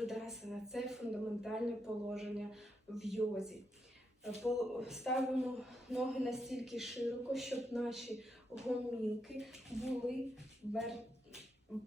Рудрасана це фундаментальне положення в йозі. Ставимо ноги настільки широко, щоб наші гомілки були вер...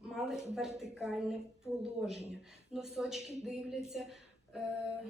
мали вертикальне положення. Носочки дивляться е...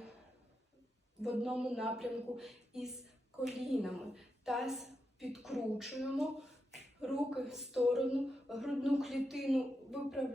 в одному напрямку із колінами. Таз підкручуємо, руки в сторону, грудну клітину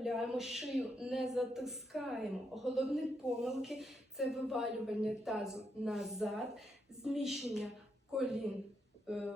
виправляємо, шию не затискаємо. Головні помилки це вивалювання тазу назад, зміщення колін, е,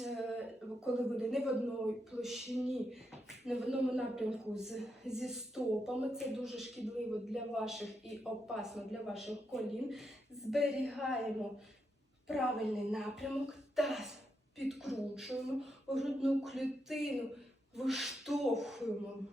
е, коли вони не в одній площині, не в одному напрямку зі стопами. Це дуже шкідливо для ваших і опасно для ваших колін. Зберігаємо правильний напрямок, таз підкручуємо, грудну клітину виштовхуємо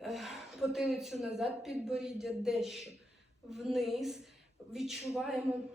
е, потилицю назад, підборіддя дещо вниз, відчуваємо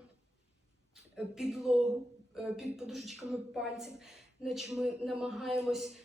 е, підлогу е, під подушечками пальців, наче ми намагаємось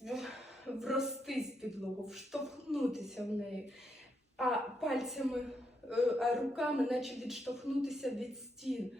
в- врости з підлогу, вштовхнутися в неї, а пальцями, а руками, наче відштовхнутися від стін.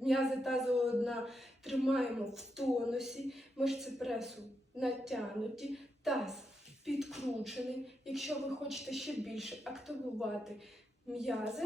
М'язи тазового дна тримаємо в тонусі, мишці пресу натягнуті, таз підкручений. Якщо ви хочете ще більше активувати м'язи,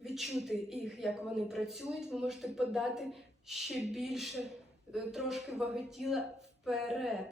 відчути їх, як вони працюють, ви можете подати ще більше е, трошки ваги тіла вперед.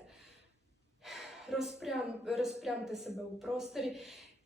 Розпрям, розпрямте себе у просторі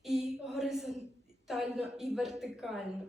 і горизонтально, і вертикально.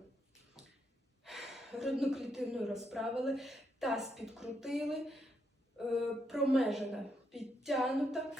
Грудну клітину розправили, таз підкрутили, е, промежина підтягнута.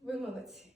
Ви молодці.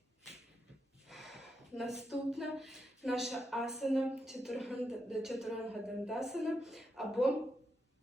Наступна наша асана чатурганда- чатурангадандасана або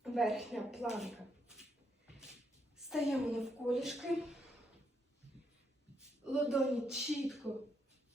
верхня планка. Стаємо навколішки, ладоні чітко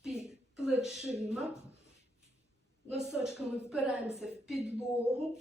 під плечима. Носочками впираємося в підлогу,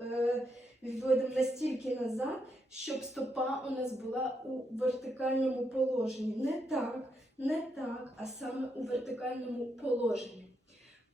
е, відводимо настільки назад, щоб стопа у нас була у вертикальному положенні. Не так, не так, а саме у вертикальному положенні.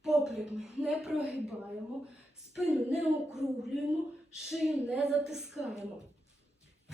Поплік ми не прогибаємо, спину не округлюємо, шию не затискаємо.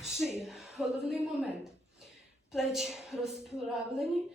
Шия. Головний момент. Плечі розправлені.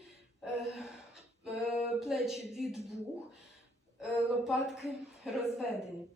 Плечі від вух, е, лопатки розведені.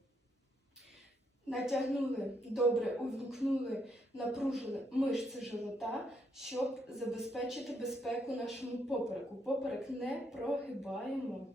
Натягнули добре, увімкнули, напружили мишці живота, щоб забезпечити безпеку нашому попереку. Поперек не прогибаємо.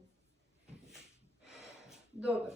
Добре.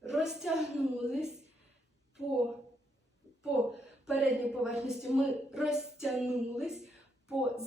Розтягнулись по, по передній поверхності. Ми розтягнулись по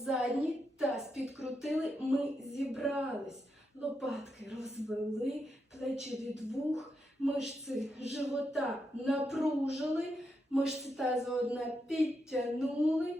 задній таз підкрутили, ми зібрались. Лопатки розвели, плечі від вух, мишці живота напружили, мишці тазу одна підтягнули.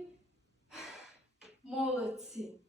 Молодці.